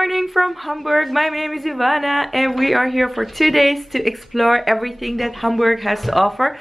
morning from Hamburg. My name is Ivana and we are here for two days to explore everything that Hamburg has to offer.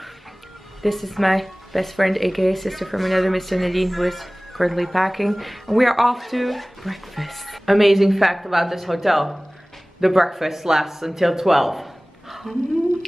This is my best friend aka sister from another Mr. Nadine who is currently packing. And we are off to breakfast. Amazing fact about this hotel. The breakfast lasts until 12. Hmm?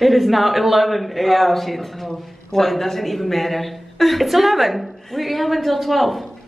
it is now 11 a.m. Oh shit. Oh. So it doesn't even matter. it's 11. We have until 12.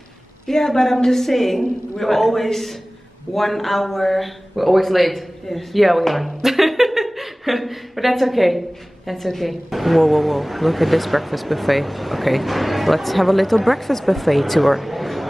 Yeah, but I'm just saying, we're What? always one hour. We're always late. Yes. Yeah, we are. but that's okay. That's okay. Whoa, whoa, whoa. Look at this breakfast buffet. Okay, let's have a little breakfast buffet tour.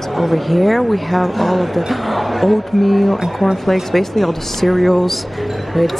So over here we have all of the oatmeal and cornflakes, basically all the cereals with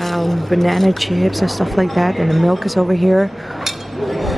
um, banana chips and stuff like that. And the milk is over here.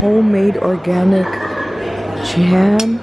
Homemade organic jam.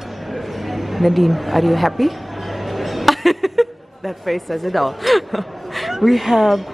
Nadine, are you happy? That face says it all. we have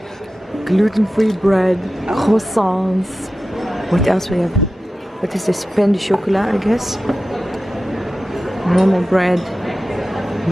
gluten-free bread, croissants. What else we have? What is this? Pain de chocolat, I guess. Normal bread,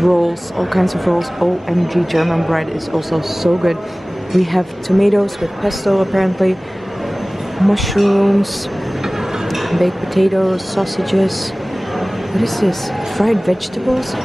rolls, all kinds of rolls. OMG, German bread is also so good. We have tomatoes with pesto apparently, mushrooms, baked potatoes, sausages. What is this? Fried vegetables?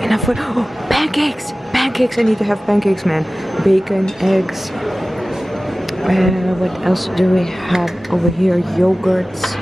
Enough for oh pancakes! Pancakes! I need to have pancakes, man. Bacon, eggs. Uh, what else do we have over here? Yogurts.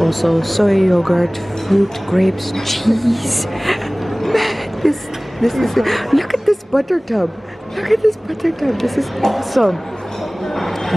Also soy yogurt, fruit, grapes, cheese. Man, this this is look at this butter tub. Look at this butter tub. This is awesome.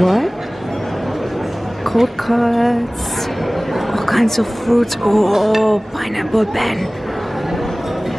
What? Cold cuts all kinds of fruits. Oh, pineapple pen.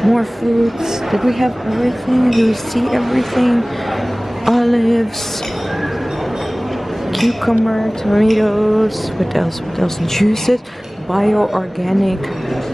More fruits. Did we have everything? We see everything? Olives. Cucumber, tomatoes. What else? What else? Juices. Bio-organic.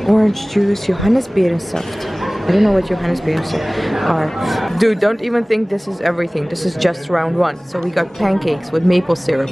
Orange juice. Johannes Johannisbeerensaft. I don't know what Johannes Johannisbeerensaft are. Dude, don't even think this is everything. This is just round one. So we got pancakes with maple syrup.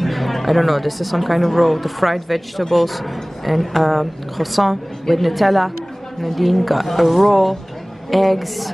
I don't know. This is some kind of roll. The fried vegetables and um, croissant with Nutella. Nadine got a roll, eggs,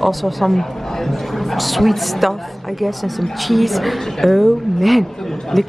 also some sweet stuff, I guess, and some cheese. Oh man, look.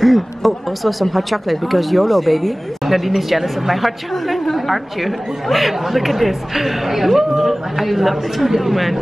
Mm. Oh, also some hot chocolate because YOLO, baby. Nadine is jealous of my hot chocolate, aren't you? Look at this. I love this one, man.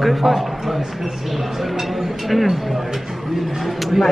Good for. Mm.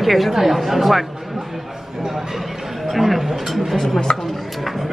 Cheers. What? Stand.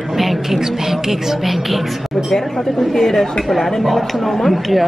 Pancakes, pancakes, pancakes. Op het werk had ik een keer de chocolademelk genomen. Ja.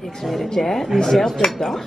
Ik zweer het ja, diezelfde dag.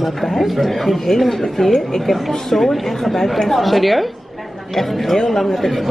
Mijn buik ging helemaal tekeer. Ik heb zo'n erge buikpijn gehad. Serieus? Echt heel lang heb ik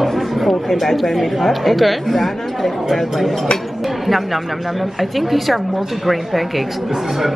gewoon geen buikpijn meer gehad. Oké. daarna kreeg ik buikpijn. Ik, Nom nom nom nom nom. I think these are multigrain pancakes.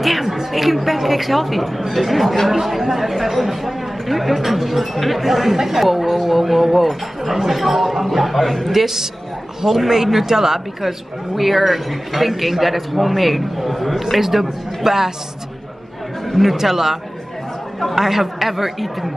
Damn, making pancakes healthy. Whoa, whoa, whoa, whoa, whoa. This homemade Nutella, because we're thinking that it's homemade, is the best Nutella I have ever eaten.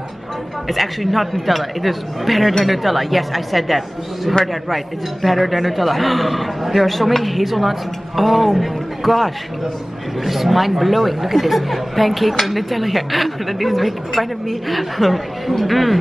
It's actually not Nutella. It is better than Nutella. Yes, I said that. You heard that right. It is better than Nutella. there are so many hazelnuts. Oh my gosh. It's mind blowing. Look at this. Pancake with Nutella here. that is making fun of me. mm.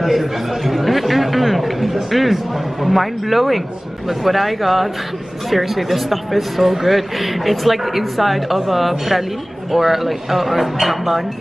Mm, mm, mm. Mm. Mind blowing. Look what I got. Seriously, this stuff is so good. It's like the inside of a praline or like a, or jamban.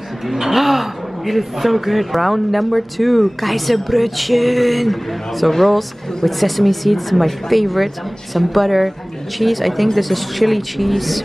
Oh, it is so good. Round number two, Kaiserbrötchen. So rolls with sesame seeds, my favorite. Some butter, cheese. I think this is chili cheese.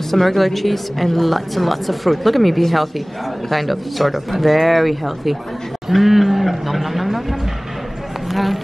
Some regular cheese and lots and lots of fruit. Look at me being healthy, kind of, sort of, very healthy. Mmm, nom nom nom nom nom. Mm.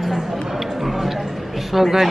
Mm. So good.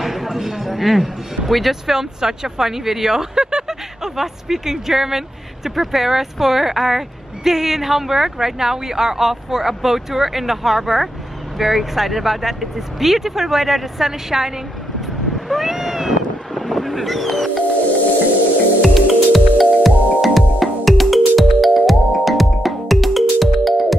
Mm. We just filmed such a funny video of us speaking German to prepare us for our day in Hamburg. Right now we are off for a boat tour in the harbor. Very excited about that. It is beautiful weather, the sun is shining.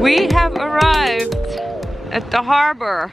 We have arrived at the harbor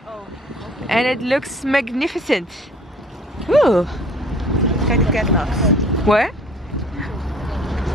and it looks magnificent. Ooh, Kijk de catlocks. What?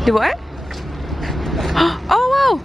The what? Oh wow!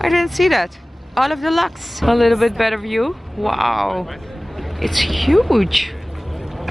I didn't see that. All of the lux. A little bit better view. Wow. It's huge.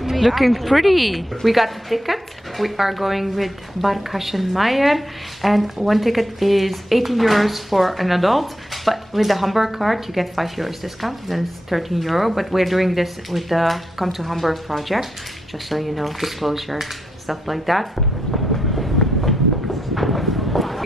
Looking pretty. We got the ticket. We are going with Barkassen Meyer and one ticket is 18 euros for an adult but with the Hamburg card you get 5 euros discount then it's 13 euro but we're doing this with the Come to Hamburg project just so you know disclosure stuff like that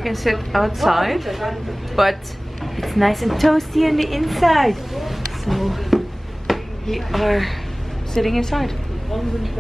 can sit outside but it's nice and toasty on the inside. So we are sitting inside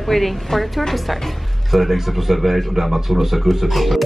waiting for the tour to start. Ist der längste Fluss der Welt und der Amazonas der größte Fluss der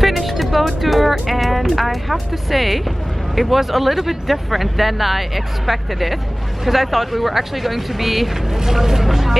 finished the boat tour and I have to say it was a little bit different than I expected it because I thought we were actually going to be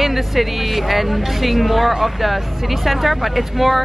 in the city and seeing more of the city center but it's more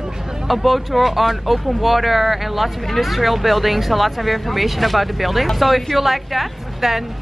a boat tour on open water and lots of industrial buildings and lots of information about the building. So if you like that then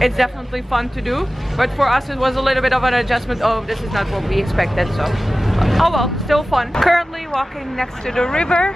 it's definitely fun to do. But for us it was a little bit of an adjustment oh this is not what we expected so. Oh well still fun. Currently walking next to the river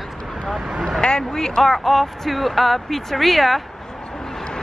and we are off to a pizzeria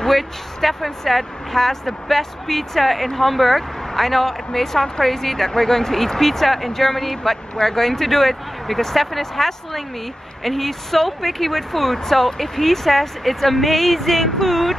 which Stefan said has the best pizza in Hamburg I know it may sound crazy that we're going to eat pizza in Germany but we're going to do it because Stefan is hassling me and he's so picky with food so if he says it's amazing food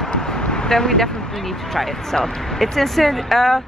then we definitely need to try it. So it's in St. Uh.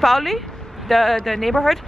Pauli, the, the neighborhood,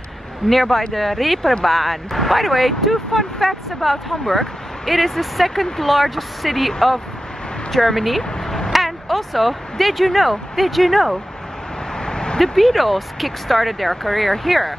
nearby the Reeperbahn. By the way, two fun facts about Hamburg. It is the second largest city of Germany. And also, did you know, did you know, the Beatles kickstarted their career here.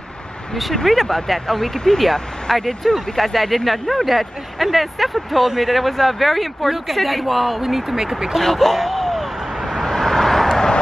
You should read about that on Wikipedia. I did too, because I did not know that. And then Stefan told me that it was a very important Look at city. that wall. We need to make a picture of that.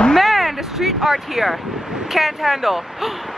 Man, the street art here can't handle.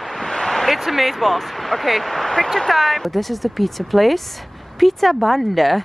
It's amazeballs. Okay, picture time. This is the pizza place. Pizza Banda.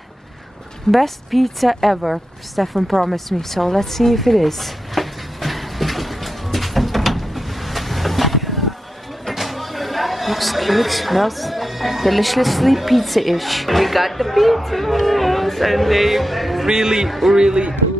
Best pizza ever. Stefan promised me, so let's see if it is. Looks cute, smells deliciously pizza-ish. We got the pizzas and they really, really.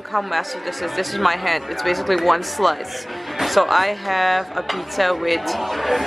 Look how massive this is. This is my hand. It's basically one slice. So I have a pizza with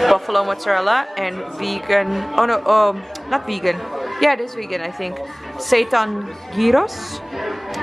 buffalo mozzarella and vegan. Oh no, um, not vegan. Yeah, it is vegan, I think. Seitan gyros.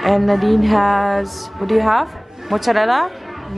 And Nadine has. What do you have? Mozzarella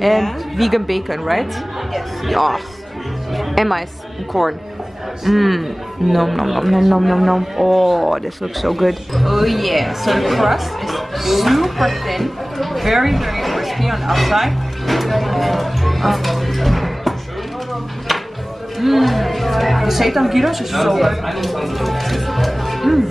and vegan bacon, right? Yes. Yeah. And mice and corn. Mmm. Nom nom nom nom nom nom nom. Oh, this looks so good. Oh yeah. So the crust is super thin, very very crispy on the outside. Mmm. The seitan gyros is so good. Mmm.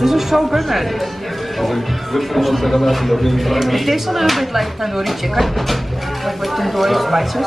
This is so good, man. It tastes a little bit like tandoori chicken, like with tandoori spices.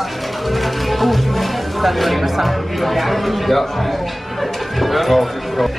Ooh, tandoori.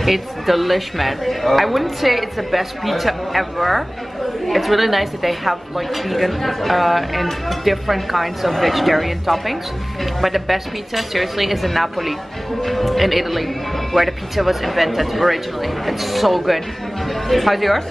It's delish, man. I wouldn't say it's the best pizza ever. It's really nice that they have like vegan uh, and different kinds of vegetarian toppings. But the best pizza, seriously, is in Napoli, in Italy, where the pizza was invented originally. It's so good. How's yours?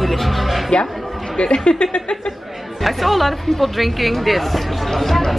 Delicious. Yeah? Good. I saw a lot of people drinking this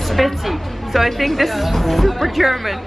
Spezi. So I think this is super German.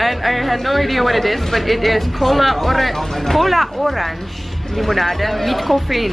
And I had no idea what it is, but it is cola, ora cola orange limonade with caffeine.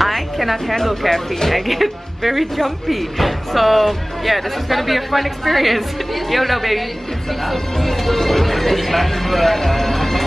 I cannot handle caffeine. I get very jumpy. So yeah, this is gonna be a fun experience. YOLO baby.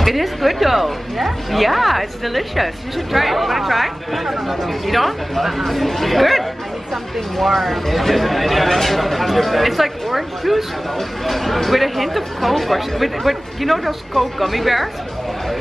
It is good though. Yeah? Yeah, it's delicious. You should try it. You wanna try? You don't? Good. I need something warm. It's like orange juice with a hint of coke or with, with you know those coke gummy bears?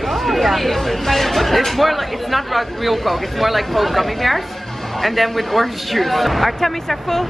Yeah. It's more like it's not like real coke. It's more like coke gummy bears, and then with orange juice. Our tummies are full.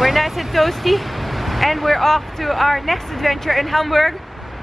We're nice and toasty, and we're off to our next adventure in Hamburg.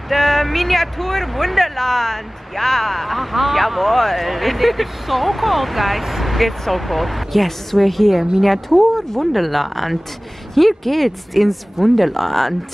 the Miniatur Wunderland. Yeah. Aha. Jawohl. It's so cold, guys. It's so cold. Yes, we're here. Miniatur Wunderland. Hier geht's ins Wunderland.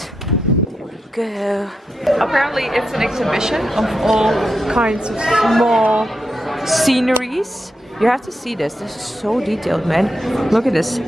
Go. Apparently, it's an exhibition of all kinds of small sceneries. You have to see this. This is so detailed, man. Look at this.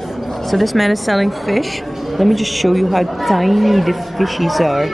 So this man is selling fish. Let me just show you how tiny the fishies are.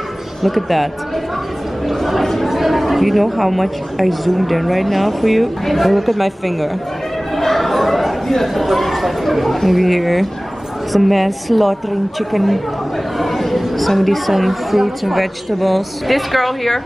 Look at that. You know how much I zoomed in right now for you? Look at my finger. Over here. Some man slaughtering chicken. Somebody's selling fruits and vegetables. This girl here,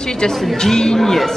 she's just a genius.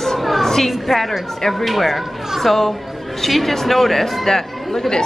Seeing patterns everywhere. So she just noticed that, look at this.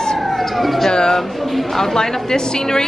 The outline of this scenery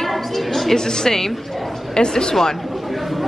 is the same as this one.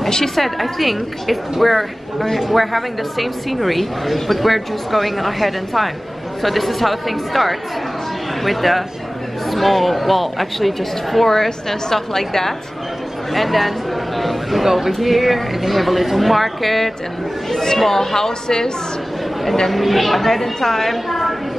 And she said, I think if we're uh, we're having the same scenery, but we're just going ahead in time. So this is how things start with the small, well, actually just forest and stuff like that. And then we go over here and they have a little market and small houses. And then we ahead in time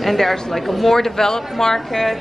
and there's like a more developed market.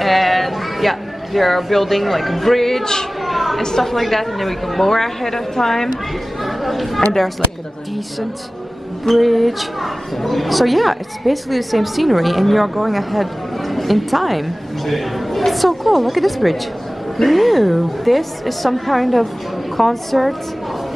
And yeah, they're building like a bridge and stuff like that and then we go more ahead of time and there's like a decent bridge so yeah it's basically the same scenery and you're going ahead in time it's so cool look at this bridge Ooh, this is some kind of concert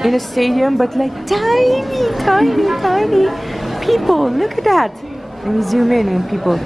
in a stadium but like tiny tiny tiny people look at that let me zoom in on people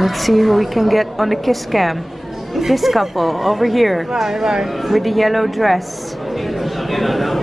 let's see who we can get on the kiss cam this couple over here with the yellow dress.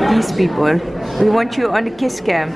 These people. We want you on the kiss cam.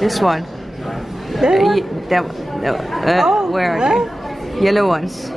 This one. Uh, that one. No. Uh, Oh, where are they? Yellow ones.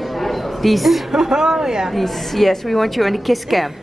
These. Oh, yeah. These. Yes, we want you on the kiss cam.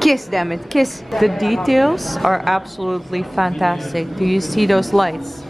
Kiss, damn it, kiss. The details are absolutely fantastic. Do you see those lights?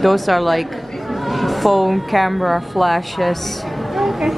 Those are like phone camera flashes. Okay.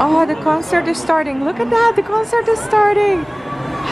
Oh, the concert is starting. Look at that. The concert is starting.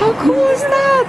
How cool is that?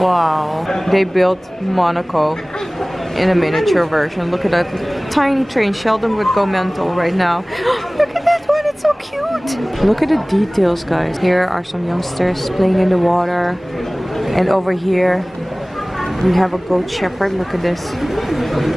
Wow. They built Monaco in a miniature version. Look at that tiny train. Sheldon would go mental right now. Look at that one. It's so cute. Look at the details, guys. Here are some youngsters playing in the water. And over here, we have a goat shepherd. Look at this.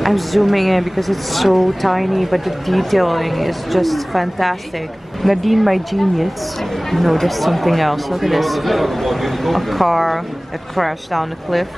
I'm zooming in because it's so tiny, but the detailing is just fantastic. Nadine, my genius, noticed something else. Look at this. A car that crashed down the cliff.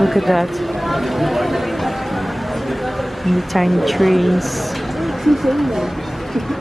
Look at that. And the tiny trees.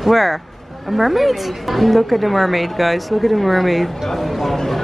Where? A mermaid? Look at the mermaid, guys. Look at the mermaid.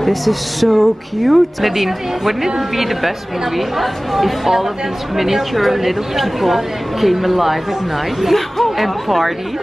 This is so cute. Nadine, wouldn't it be the best movie if all of these miniature little people came alive at night and partied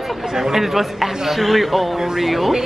and it was actually all real? It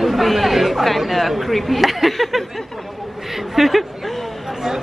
would be kind of creepy.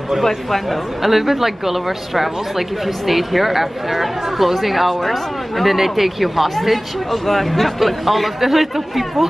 but fun though. A little bit like Gulliver's Travels, like if you stayed here after closing hours oh, and then they take you hostage. Oh god. like all of the little people.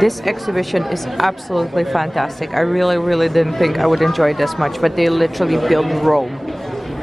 This exhibition is absolutely fantastic. I really, really didn't think I would enjoy it this much, but they literally built Rome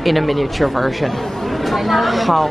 in a miniature version. How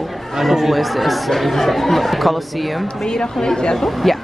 cool is this? Look, Colosseum. Ben je hier al geweest? Yeah.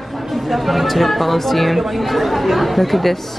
To the Colosseum. Look at this.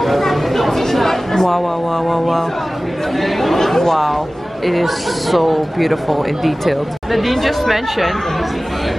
Wow, wow, wow, wow, wow. Wow. It is so beautiful and detailed. Nadine just mentioned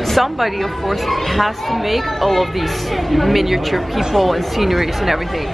somebody, of course, has to make all of these miniature people and sceneries and everything.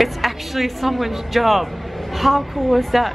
It's actually someone's job. How cool is that?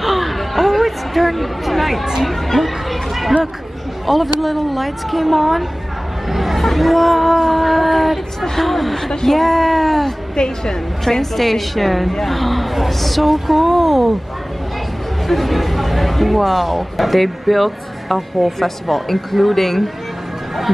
Oh, it's during tonight. Look, look. All of the little lights came on. What? Yeah, Station. train Central station. Ja. So cool. Wow. They built a whole festival, including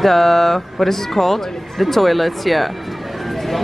the, what is it called? The toilets, yeah.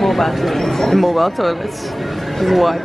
Mobile. The mobile toilets. What?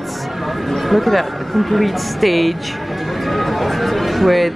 Look at that. A complete stage with,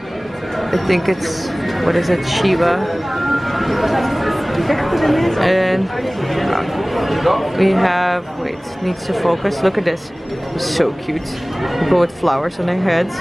I think it's, what is it, Shiva? And we have, wait, needs to focus. Look at this. So cute. People with flowers on their heads.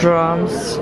Drums.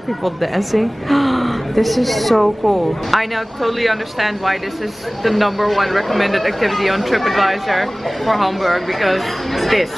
People dancing. This is so cool. I now totally understand why this is the number one recommended activity on TripAdvisor for Hamburg because it's this.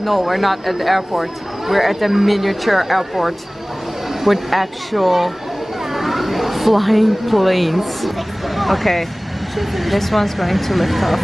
No, we're not at the airport. We're at a miniature airport with actual flying planes. Okay, this one's going to lift off.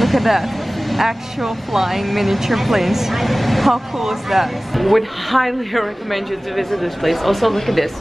Look at that. Actual flying miniature planes. How cool is that? Would highly recommend you to visit this place. Also look at this.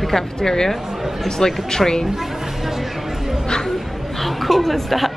The cafeteria. It's like a train. How cool is that?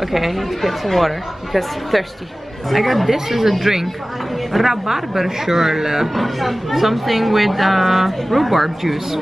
Okay, I need to get some water because I'm thirsty. I got this as a drink. Rhabarberschorle. Something with uh, rhubarb juice.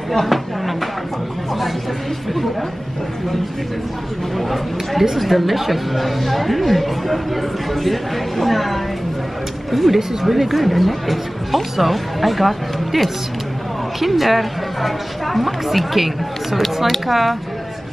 This is delicious. Mm. Ooh, this is really good. I like this. Also, I got this. Kinder Maxi King. So it's like a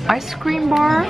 ice cream bar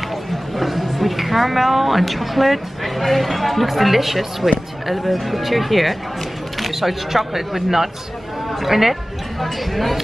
with caramel and chocolate. Looks delicious. Wait, I will put you here. So it's chocolate with nuts in it.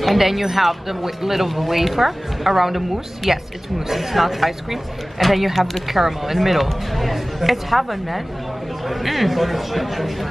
And then you have the little wafer around the mousse. Yes, it's mousse. It's not ice cream. And then you have the caramel in the middle. It's heaven, man. Mm.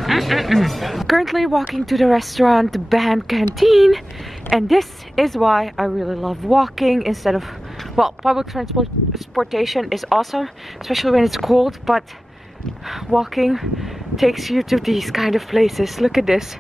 Mm, mm, Currently walking to the restaurant, band canteen, and this is why I really love walking instead of, well, public transportation is awesome, especially when it's cold, but walking takes you to these kind of places. Look at this.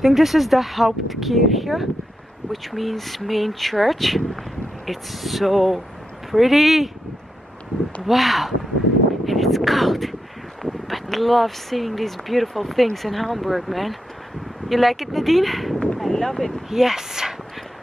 I think this is the Hauptkirche, which means main church. It's so pretty. Wow. And it's cold. But love seeing these beautiful things in Hamburg, man. You like it, Nadine? I love it. Yes.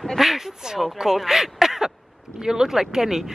It's too so cold right you look like Kenny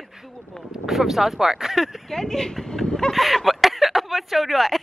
from South Park. Kenny? but, but so do I.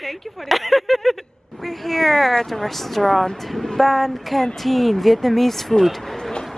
Thank you for the compliment. We're here at the restaurant Ban Canteen Vietnamese food.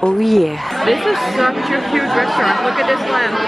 Oh yeah. This is such a huge restaurant. Look at this lamp.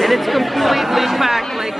And it's completely packed like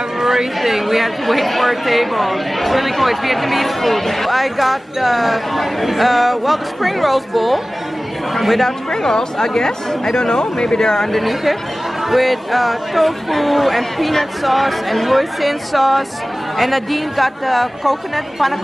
everything. We had to wait for a table. It's really cool. It's Vietnamese food. I got the uh, well the spring rolls bowl without spring rolls, I guess. I don't know. Maybe they're underneath it. With uh, tofu and peanut sauce and hoisin sauce. And Nadine got the coconut panna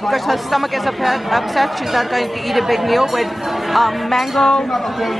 because her stomach is upset. She's not going to eat a big meal with um, mango.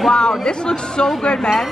Wow, this looks so good, man.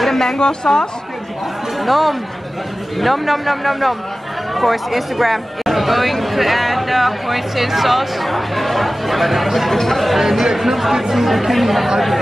With a mango sauce. Nom. Nom nom nom nom nom. Of course, Instagram. Going to add the hoisin sauce.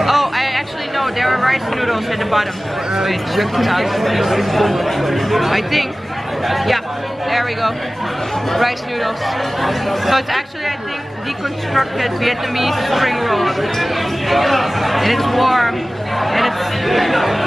Oh, there are rice noodles at the bottom. I think. Yeah, there we go. Rice noodles. So it's actually, I think, deconstructed Vietnamese spring roll. And it's warm. And it's,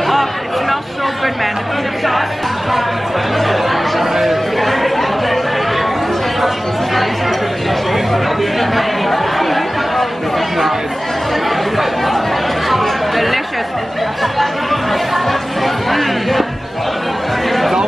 oh, it smells so good, man. The peanut sauce. Delicious. Mm.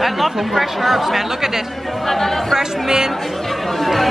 I love the fresh herbs, man. Look at this. Fresh mint,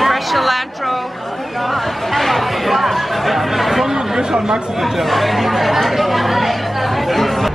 fresh cilantro.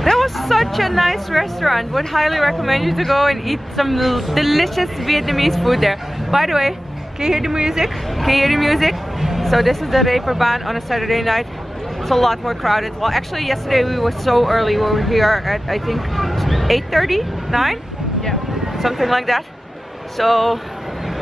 That was such a nice restaurant. Would highly recommend you to go and eat some delicious Vietnamese food there. By the way, can you hear the music? Can you hear the music? So this is the Reeperbahn on a Saturday night. It's a lot more crowded. Well, actually yesterday we were so early. We were here at I think 8:30, 9, Yeah. something like that. So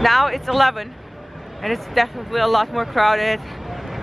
now it's 11 and it's definitely a lot more crowded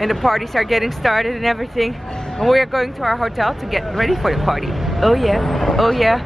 and the parties are getting started and everything. And we are going to our hotel to get ready for the party. Oh yeah, oh yeah,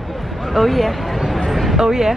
oh yeah, oh yeah.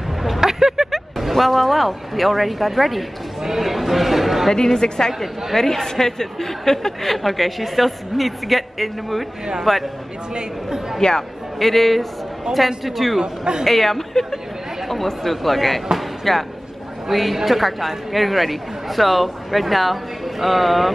well, well, well, we already got ready. Nadine is excited, very excited. okay, she still needs to get in the mood, Yeah. but It's late. yeah, it is 10 to 2 2 a.m. Almost 2 o'clock, eh? Yeah, we took our time getting ready. So, right now, uh,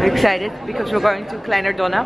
we're excited because we're going to Kleiner Donner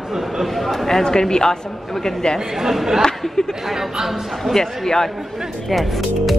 and it's gonna be awesome and we're gonna dance. yes, we are. Dance.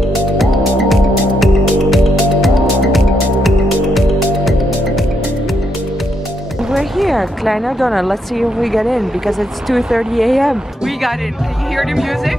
Here, Kleiner Donner. Let's see if we get in because it's 2.30 a.m. We got in. Can you hear the music?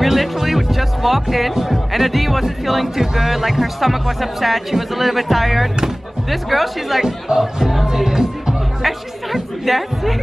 We literally just walked in and Adi wasn't feeling too good. Like her stomach was upset. She was a little bit tired. This girl, she's like, and she starts dancing.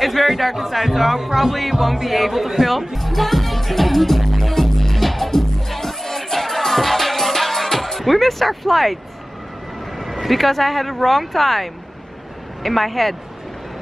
It's very dark inside, so I probably won't be able to film. We missed our flight because I had the wrong time in my head.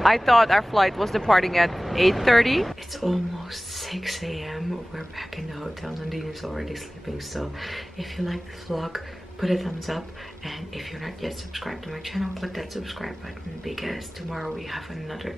I thought our flight was departing at 8.30. It's almost 6 a.m. We're back in the hotel. Nadine is already sleeping. So if you like this vlog, put a thumbs up. And if you're not yet subscribed to my channel, click that subscribe button because tomorrow we have another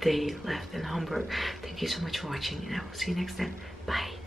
day left in Hamburg. Thank you so much for watching and I will see you next time. Bye.